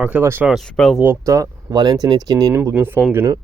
Arkadaşlar Super Vlog'da Valentin etkinliğinin bugün son günü.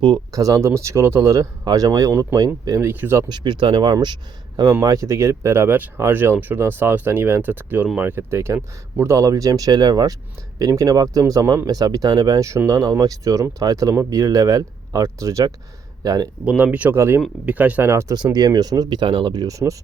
Bu kazandığımız çikolataları harcamayı unutmayın. Benim de 261 tane varmış. Hemen markete gelip beraber harcayalım. Şuradan sağ üstten event'e tıklıyorum marketteyken. Burada alabileceğim şeyler var. Benimkine baktığım zaman mesela bir tane ben şundan almak istiyorum. Title'ımı bir level arttıracak. Yani bundan birçok alayım birkaç tane arttırsın diyemiyorsunuz. Bir tane alabiliyorsunuz.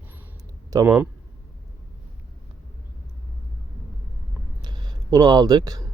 Tamam. Bunu aldık.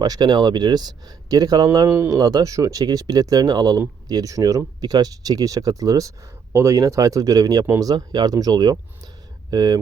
Başka ne alabiliriz? Geri kalanlarla da şu çekiliş biletlerini alalım diye düşünüyorum. Birkaç çekilişe katılırız. O da yine title görevini yapmamıza yardımcı oluyor.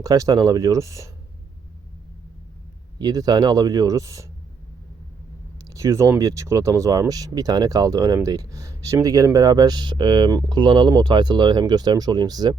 Kaç tane alabiliyoruz? 7 tane alabiliyoruz. 211 çikolatamız varmış. Bir tane kaldı. Önemli değil. Şimdi gelin beraber e, kullanalım o title'ları hem göstermiş olayım size.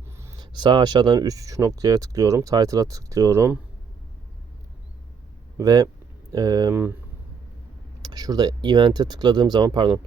Sağ aşağıdan 3 noktaya tıklıyorum. Title'a tıklıyorum. Ve e, şurada event'e tıkladığım zaman pardon.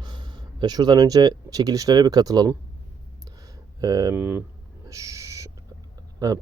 E, şuradan önce çekilişlere bir katılalım. E,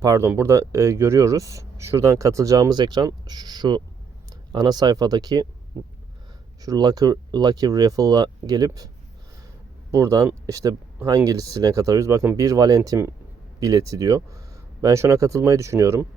pardon burada e, görüyoruz. Şuradan katılacağımız ekran şu ana sayfadaki şu Lucky, Lucky Raffle'a gelip buradan işte hangisine katılıyoruz? Bakın bir Valentin bileti diyor. Ben şuna katılmayı düşünüyorum.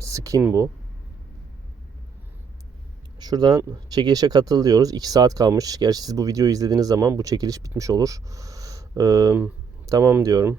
Skin bu. Şuradan çekilişe katıl diyoruz. 2 saat kalmış. Gerçi siz bu videoyu izlediğiniz zaman bu çekiliş bitmiş olur. Ee, tamam diyorum.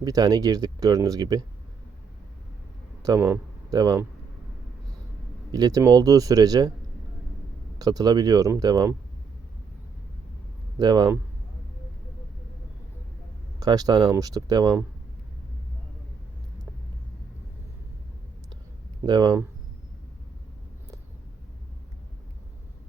Bir tane girdik gördüğünüz gibi. Tamam. Devam. Biletim olduğu sürece katılabiliyorum. Devam. Devam. Kaç tane almıştık? Devam. Devam.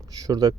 Şurada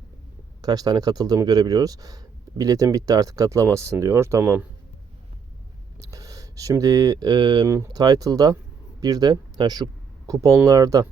kaç tane katıldığımı görebiliyoruz. Biletin bitti artık katılamazsın diyor. Tamam. Şimdi e, title'da bir de ha, şu kuponlarda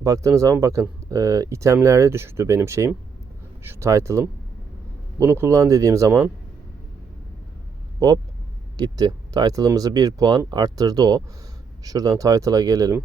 baktığınız zaman bakın e, itemlere düştü benim şeyim. Şu title'ım. Bunu kullan dediğim zaman hop gitti. Title'ımızı bir puan arttırdı o. Şuradan title'a gelelim.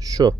Şu.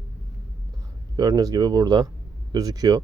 Gördüğünüz gibi burada gözüküyor.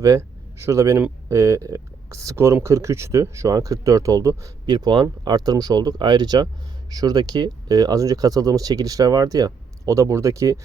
Ve şurada benim e, skorum 43'tü. Şu an 44 oldu. 1 puan arttırmış olduk. Ayrıca şuradaki e, az önce katıldığımız çekilişler vardı ya. O da buradaki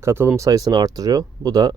katılım sayısını arttırıyor. Bu da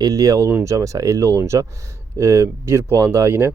50'ye olunca mesela 50 olunca e, 1 puan daha yine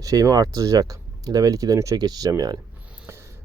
şeyimi arttıracak. Level 2'den 3'e geçeceğim yani.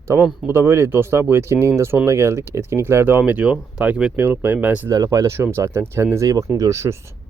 Tamam bu da böyleydi dostlar. Bu etkinliğin de sonuna geldik. Etkinlikler devam ediyor. Takip etmeyi unutmayın. Ben sizlerle paylaşıyorum zaten. Kendinize iyi bakın. Görüşürüz.